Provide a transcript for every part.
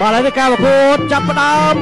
បាទឥឡូវនេះការប្រកួតចាប់ផ្ដើម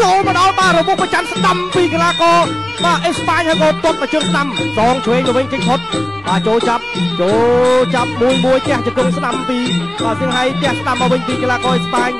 ចូលមកដល់បាទរមុខប្រចាំស្ដាំពីកីឡាករបាទអេស្ប៉ាញហើយក៏ទាត់មកជើងស្ដាំសងឆ្វេងទៅវិញចេញផុតបាទចូលចាប់ចូលចាប់មួយមួយផ្ទះជង្គង់ស្ដាំពីបាទសៀងហៃផ្ទះស្ដាំមកវិញពីកីឡាករអេស្ប៉ាញ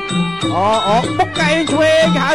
អូអូបុកកែងឆ្វេងហៅ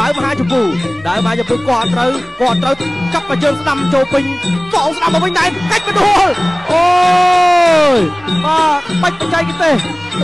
ដៅមហាជពូដៅមហាជពូគាត់ត្រូវគាត់ត្រូវចាប់មកជើងស្ដាំចូលពេញសងស្ដាំមកវិញដែរកាច់បដួលអូយបាទបាច់បច្ចេកទេស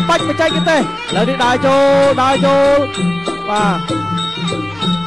បាច់បច្ចេកទេសឥឡូវនេះដើរចូលដើរចូលបាទ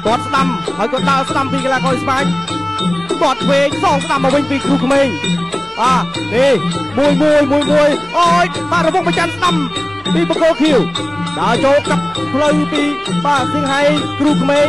គាត់ស្ដាំហើយក៏ដើរស្ដាំពីកីឡាករស្បាញគាត់ឆ្វេងសងស្ដាំមកវិញពីគ្រូក្មេងបាទនេះមួយមួយមួយមួយអូយបាទរវងប្រចាំស្ដាំពីបកោខៀវដើរចូលកាប់ផ្លូវពីបាទសៀងហៃគ្រូក្មេង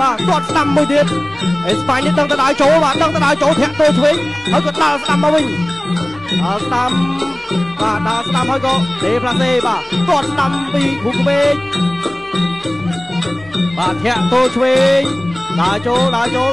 បាទគាត់ស្ដាំមួយទៀតអេស្ប៉ាញនេះដឹងតែដើរចូលបាទដឹងតែដើរចូលធាក់ទៅឆ្វេងហើយក៏ដើរស្ដាំមកវិញដើរស្ដាំ បាទដើរស្ដាំហើយក៏ដេផ្លាសេបាទគាត់ស្ដាំពីគ្រូក្មេងបាទធាក់ទៅឆ្វេងដើរចូលដើរចូល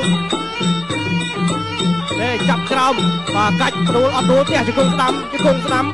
នេះចាប់ក្រោមបាទកាច់ព្រួលអត់រួលផ្ទះជង្គង់ស្ដាំជង្គង់ស្ដាំ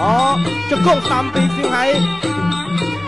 អូជង្គង់ស្ដាំពីសៀងហៃ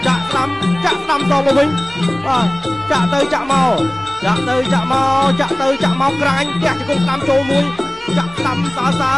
ចាក់ស្ដាំចាក់ស្ដាំសងមកវិញបាទចាក់ទៅចាក់មកចាក់ទៅចាក់មកចាក់ទៅចាក់មកក្រាញ់ផ្ទះជង្គង់ស្ដាំចូលមួយ ចាក់ស្ដាំសើសើ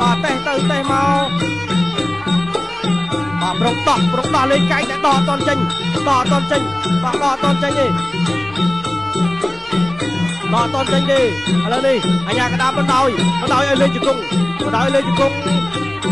បាទតេះទៅតេះមកបាទប្រុងដោះប្រុងដោះលេងកាយតែដោះអត់តន់ចេញដោះអត់តន់ចេញបាទដោះអត់តន់ចេញទេដោះអត់តន់ចេញទេឥឡូវនេះអញ្ញាកដាបណ្ដោយបណ្ដោយឲ្យលេងជង្គង់បណ្ដោយឲ្យលេងជង្គង់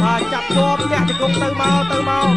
បាទចាប់ជាប់ផ្ទះជង្គង់ទៅមកទៅមក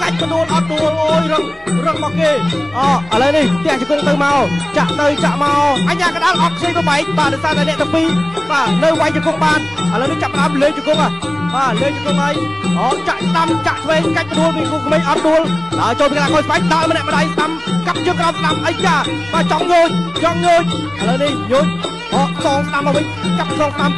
កាច់បដួលអត់ដួលអូយរឹងរឹងមកគេអូឥឡូវនេះផ្ទះជង្គង់ទៅមកចាក់ទៅចាក់មកអញ្ញាកដាអត់ខ្ចីប្របែកបាទដោយសារតែអ្នកទាំងពីរបាទនៅវាយជង្គង់បានឥឡូវនេះចាប់ដើមលេងជង្គង់ហ่ะបាទលេងជង្គង់ហើយអូចាក់ស្ដាំចាក់ឆ្វេងកាច់បដួលពីគូក្មេងអត់ដួលដល់ចូលពីកន្លងខុសស្បែកដើរម្នាក់ម្ដាយស្ដាំកាប់ជើងក្រោមស្ដាំអីចាបាទចង់ញូចចង់ញូចឥឡូវនេះញូចអូសងស្ដាំមកវិញកាប់សងស្ដាំ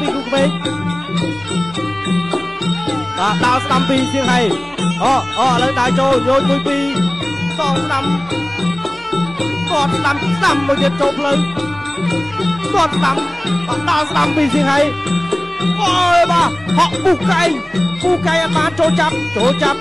ពីគូក្មេង បាទដើរស្ដាំពីសៀងហៃអូអូឥឡូវដើរចូលញូចមួយពីរសងស្ដាំគាត់ស្ដាំស្ដាំមួយទៀតចូលផ្លូវគាត់ស្ដាំបាទដើរស្ដាំពីសៀងហៃ អូយបាទហក់ពុះកែងពុះកែងអត់បានចូលចាប់ចូលចាប់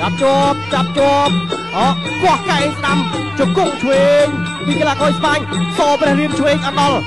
ចាប់ជាប់ចាប់ជាប់អូកោះកែងស្ដាំជង្គង់ឆ្វេងពីកីឡាករស្បាញសព្រះរៀនឆ្វេងអត់ដល់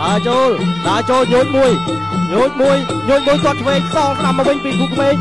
ដើរចូលដើរចូលញូចមួយញូចមួយញូចមួយគាត់ឆ្វេងសងស្ដាំមកវិញពីគូក្មេង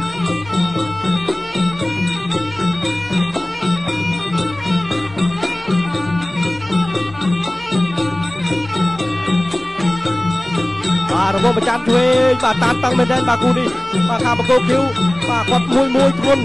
បាទរបបប្រចាំឆ្វេងបាទតាមតឹងមែនទែនបាទគូនេះបាទខាងបកគោឃីវបាទគាត់មួយមួយធ្ងន់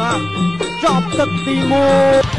បាទចប់ទឹកទី1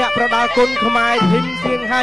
អ្នកប្រដាល់គុណខ្មែរធីមសៀងហៃ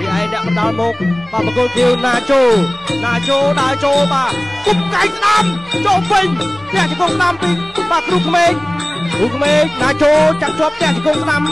លីឯអ្នកបណ្ដាល់មកបាទបកគោគីវណាជូណាជូដើរចូលបាទគប់កាយស្ដាំចូលពេញផ្ទះជង្គង់ស្ដាំពីបាទគ្រូក្មេងគ្រូក្មេងណាជូចាក់ជាប់ផ្ទះជង្គង់ស្ដាំ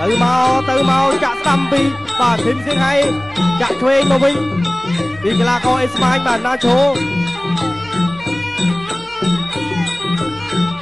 ទៅមកទៅមកចាក់ស្ដាំពីបាទធីមសៀងហៃចាក់ឆ្វេងមកវិញពីកីឡាករអេស្ប៉ាញបាទណាជូ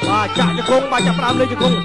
បាទចាក់ជង្គង់បាទចាប់ផ្ដើមលេងជង្គង់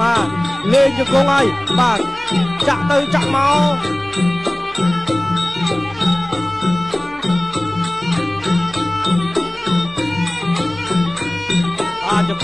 បាទលេងជង្គង់ហើយបាទចាក់ទៅចាក់មក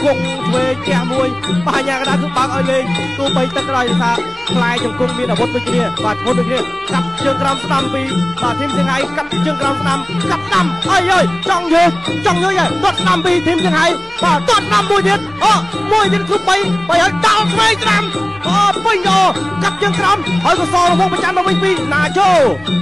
គង់ឆ្វេងផ្ទះមួយបញ្ញាកដាគឺបើកឲ្យលេងទោះបីទឹកក្រោយថាផ្លែជង្គង់មានអាវុធដូចគ្នាបាទឈុតដូចគ្នាកាប់ជើងក្រោមស្ដាំពីបាទធីមសៀងហៃកាប់ជើងក្រោមស្ដាំកាប់ស្ដាំអើយអើយចង់យឺចង់យឺហើយទាត់ស្ដាំពីធីមសៀងហៃបាទទាត់ស្ដាំមួយទៀតអូមួយទៀតគឺ3 3ហើយដល់ឆ្វេងស្ដាំអូពេញអូកាប់ជើងក្រោមហើយក៏សរវងប្រចាំមកវិញពីណាជូ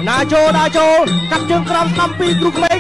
ណាជូណាជូកាប់ជើងក្រោមស្ដាំពីគ្រូក្មេង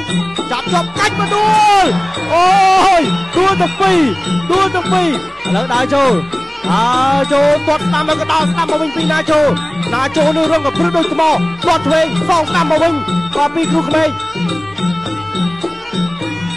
ចាប់ជាប់កាច់មកដួលអូយដួលទៅពីរដួលទៅពីរឥឡូវដើរចូលដើរចូលទាត់ស្ដាំហើយក៏ដល់ស្ដាំមកវិញពីណាជូណាជូនេះរងក៏ព្រឹកដូចថ្មទាត់ឆ្វេងសងស្ដាំមកវិញបាទពីគ្រូក្មេង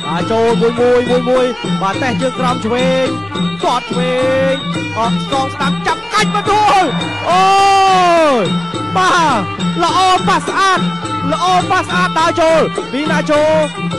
បាទចូលមួយមួយមួយមួយបាទតេះជើងក្រោមឆ្វេង ទាត់ឆ្វេងអត់សងស្ដាំចាប់កាច់មកដួលអូយបាទល្អប៉ះស្អាតល្អប៉ះស្អាតដើរចូលពីណាជូ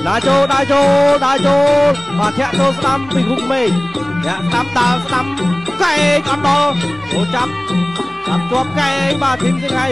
ណាជូដើរចូលដើរចូលបាទធាក់ចូលស្ដាំពីគុកមេឃ ធាក់ស្ដាំដើរស្ដាំកែកអត់ដល់ចូលចាប់ចាប់ជាប់កែងបាទធីមសិង្ហៃ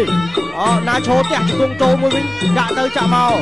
អូណាឈោទះជង្គង់ចូលមួយវិញចាក់ទៅចាក់មក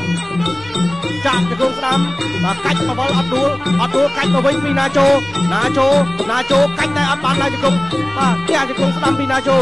ចាក់ជង្គង់ស្ដាំបាទកាច់បវលអត់ដួលអត់ដួលកាច់ទៅវិញពីណាជោណាជោណាជោកាច់តែអត់បានណាជង្គង់បាទទះជង្គង់ស្ដាំពីណាជោ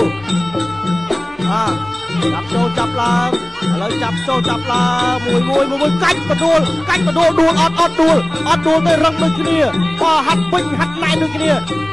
បាទ ចាប់ចូលចាប់ឡើងឥឡូវចាប់ចូលចាប់ឡើងមួយមួយមួយមួយកាច់បដួលកាច់បដួលដួលអត់អត់ដួលអត់ដួលទៅរឹងដូចគ្នាបហាត់ពេញហាត់ណែនដូចគ្នា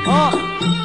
អូ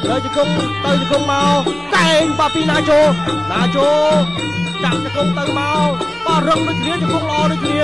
លើជង្គង់ទៅជង្គង់មកតែងបាពីណាជោណាជោ ចាក់ជង្គង់ទៅមកបាទរឹងដូចគ្នាជង្គង់ល្អដូចគ្នា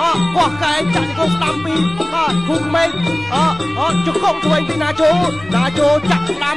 អូកោះកែងចាក់ជង្គង់ស្ដាំពីបាទគូក្មេងអូអូជង្គង់ឆ្វេងពីណាជោណាជោចាក់ស្ដាំ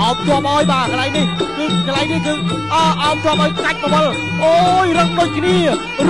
អោបជាប់អើយបាទកន្លែងនេះគឺកន្លែងនេះគឺអអោបជាប់ឲ្យកាច់បវលអូយរឹងដូចគ្នា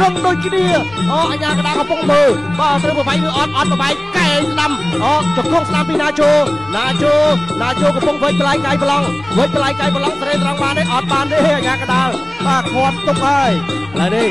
រឹងដូចគ្នាអូអញ្ញាកដាកំពុងមើលបាទត្រូវប្របែកឬអត់អត់ប្របែកកែងស្ដាំអូជង្គង់ស្ដាំពីណាជោណាជោណាជោកំពុងវិចបល័យកាយប្រឡងវិចបល័យកាយប្រឡងសេរីត្រង់បានទេអត់បានទេអញ្ញាកដាបាទខាត់ទុកហើយឥឡូវនេះ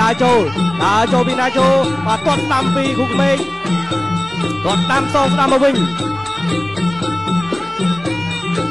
ដើរចូលដើរចូលពីណាជោបាទទាត់ស្ដាំពីគូក្មេងទាត់ស្ដាំសងស្ដាំមកវិញ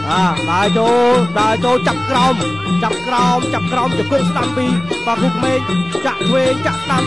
អាដើរចូលដើរចូលចាប់ក្រោមចាប់ក្រោមចាប់ក្រោមជង្គង់ស្ដាំពីបាទគូក្មេងចាក់ឆ្វេងចាក់ស្ដាំ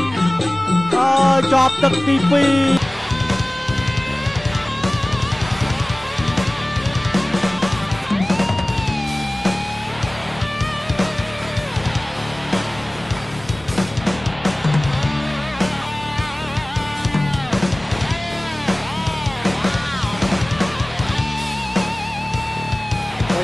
អើជាប់ទឹកទី2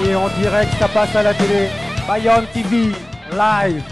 voyez en direct, ça passe à la télé. Bayonne TV, live.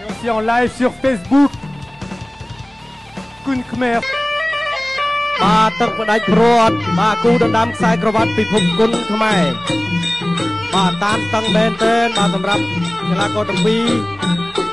Et aussi en live sur Facebook. Kun Khmer. បាទទឹកផ្ដាច់ព្រាត់បាទគូដណ្ដើមខ្សែក្រវ៉ាត់ពិភពគុណខ្មែរបាទតាមតឹងមែនទែនបាទសម្រាប់កីឡាករទាំងពីរ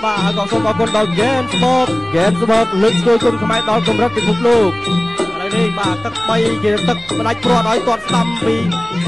បាទហើយក៏សូមអរគុណដល់ Game Sport Game Sport លើកស្ទួយគុណខ្មែរដល់កម្រិតពិភពលោកឥឡូវ នេះបាទទឹក3ជាទឹកផ្ដាច់ព្រាត់ឲ្យទាត់ស្ដាំពី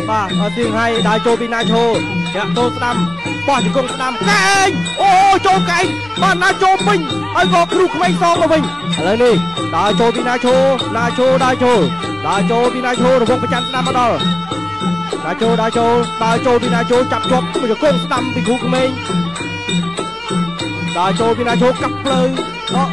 បាទសៀងហៃដើរចូលពីណាឈោចាក់ចូលស្ដាំបោះជង្គង់ស្ដាំកែងអូចូលកែងបាទណាចូលពេញហើយក៏គ្រូក្មេងសងមកវិញឥឡូវនេះដើរចូលពីណាឈោណាឈោដើរចូលដើរចូលពីណាឈោរវងប្រចាំស្ដាំមកដល់ដើរចូលដើរចូលដើរចូលពីណាចូលចាប់ជាប់ជង្គង់ស្ដាំពីគ្រូក្មេងដើរចូលពីណាចូលកាប់ភ្លើងអូ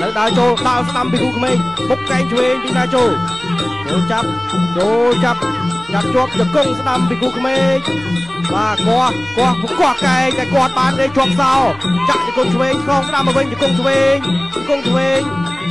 ហើយដើរចូលដើរស្ដាំពីគ្រូក្មេងមុខកែងឆ្វេងពីណាចូលចូលចាប់ចូលចាប់ចាប់ជាប់ជង្គង់ស្ដាំពីគ្រូក្មេងបាទគាត់គាត់គាត់កែងតែគាត់បានដេកជាប់សោចាក់ជង្គង់ឆ្វេងឆ្លងស្ដាំមកវិញជង្គង់ឆ្វេងជង្គង់ឆ្វេង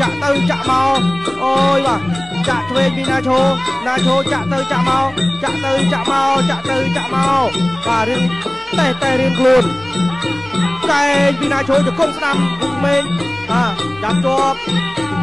ចាក់ទៅចាក់មកអូយបាទចាក់ឆ្វេងពីណាឈោណាឈោចាក់ទៅចាក់មកចាក់ទៅចាក់មកចាក់ទៅចាក់មកបាទរឿងតែតែរឿងខ្លួន កែងពីណាឈោជង្គង់ស្ដាំគ្រូក្មេងបាទចាប់ជាប់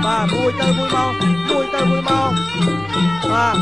បាទមួយទៅមួយមកមួយទៅមួយមកបាទ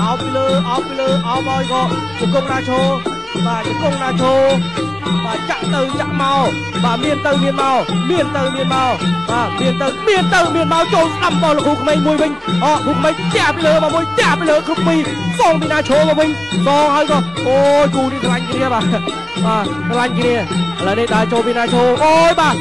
អោបពីលើអោបពីលើអោបឲ្យក៏ជង្គង់ណាឈោ បាទជង្គង់ណាឈោបាទចាក់ទៅចាក់មកបាទមានទៅមានមកមានទៅមានមកបាទមានទៅមានទៅមានមកចូលស្ដាំបោះលោកគ្រូក្មេងមួយវិញអគ្រូក្មេងចាក់ពីលើមកមួយចាក់ពីលើគ្រប់ពីរសងពីណាឈោមកវិញសងហើយក៏អូយគូនេះខ្លាញ់គ្នាបាទបាទខ្លាញ់គ្នាឥឡូវនេះដើរចូលពីណាឈោអូយបាទ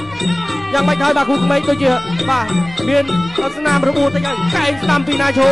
យ៉ាងម៉េចហើយបាទគ្រូក្មេងដូចជាបាទមានស្នាមរបួសតិចហើយកែងស្ដាំពីណាឈោ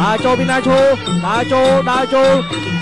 ដើរចូលពីណាឈោដើរចូលដើរចូល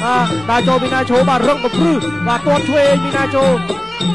បាទដើរចូលពីណាឈោបាទរឹងមកព្រឹសបាទទាត់ឆ្វេងពីណាឈោ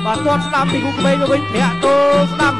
បាទទាត់ស្ដាំពីគ្រូក្មេងទៅវិញធាក់ចូលស្ដាំ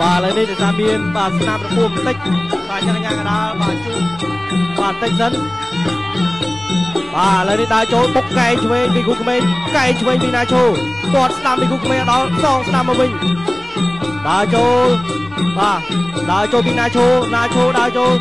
បាទឥឡូវនេះដូចថាមានបាទស្នាមរបួសបន្តិចបាទចង្ញាកដាលបាទជួបាទបន្តិចសិន បាទឥឡូវនេះដើរចូលបុកកែងឆ្វេងពីគូក្មេងកែងឆ្វេងពីណាឈោទាត់ស្ដាំពីគូក្មេងដល់សងស្ដាំមកវិញដើរចូលបាទដើរចូលពីណាឈោណាឈោដើរចូល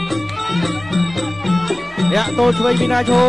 រាក់តូលឆ្វេងពីណាឈោ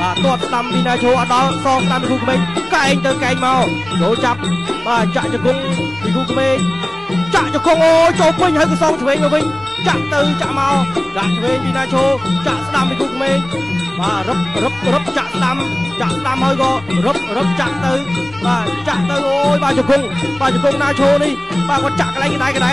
បាទទាត់ស្ដាំពីណាឈោអត់ដល់សងស្ដាំពីគូក្មេងកែងទៅកែងមកចូលចាប់បាទចាក់ជង្គង់ពីគូក្មេងចាក់ជង្គង់អូចូលពេញហើយក៏សងឆ្វេងមកវិញ ចាក់ទៅចាក់មកចាក់ឆ្វេងពីណាឈោចាក់ស្ដាំពីគូក្មេងបាទរឹបរឹបរឹបចាក់ស្ដាំចាក់ស្ដាំហើយក៏រឹបរឹបចាក់ទៅបាទចាក់ទៅអូយបាទជង្គង់បាទជង្គង់ណាឈោនេះបាទគាត់ចាក់កន្លែងកដៃកដៃ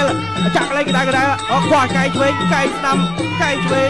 ចាក់កន្លែងកដៃកដៃអត់គាត់កែងឆ្វេងកែងស្ដាំកែងឆ្វេង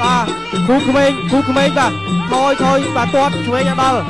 បាទគូក្មេងគូក្មេងបាទថយថយបាទទាត់ឆ្វេងឲ្យដល់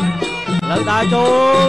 លើដើរចូល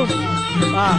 បាទ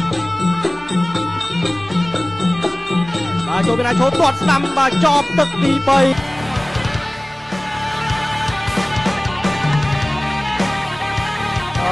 បាទចូលពីណាឈោទាត់ស្ដាំបាទចប់ទឹកទី3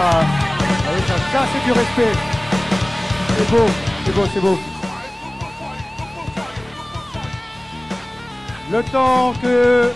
Ah, allez, ça, ça c'est du respect. C'est beau, c'est beau, c'est beau. Le temps que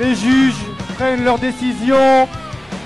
les juges prennent leur décision,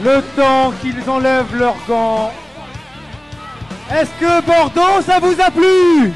le temps qu'ils enlèvent leurs gants. Est-ce que Bordeaux, ça vous a plu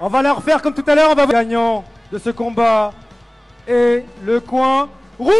On va la refaire comme tout à l'heure, on va voir gagnant de ce combat et le coin rouge.